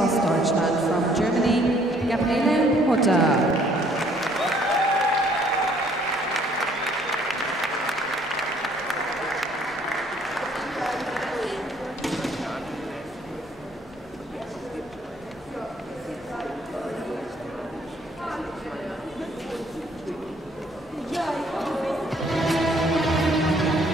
aus Deutschland. From Germany, Gabriele Mutter.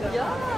Yeah.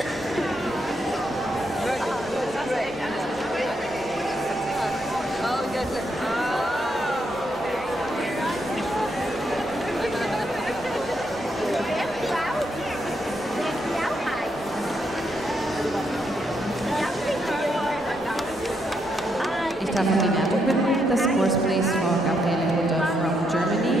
Wertung bitten. The scores please for Gabriele Hutter from Germany.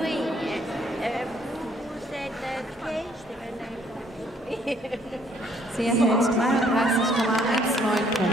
Oui, euh, vous êtes euh, piège de Sie erhält 33,1